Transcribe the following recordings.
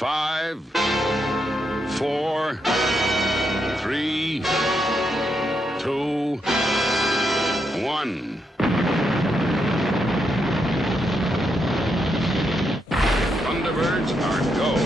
five, four, three, two, one. Thunderbirds are go.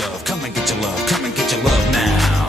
love, come and get your love, come and get your love now.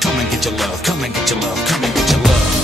Come and get your love, come and get your love, come and get your love.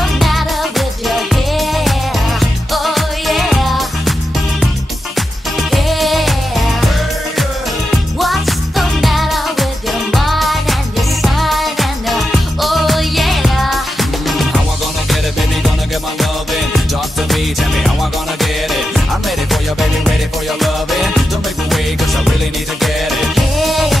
I'm gonna get it. I'm ready for your baby, ready for your loving. Don't make me wait, cause I really need to get it. Yeah.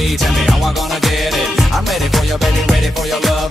tell me how I'm gonna get it. I'm ready for your baby, ready for your love.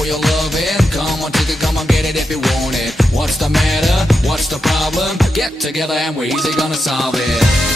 for your loving Come on, take it, come on, get it if you want it What's the matter? What's the problem? Get together and we're easy gonna solve it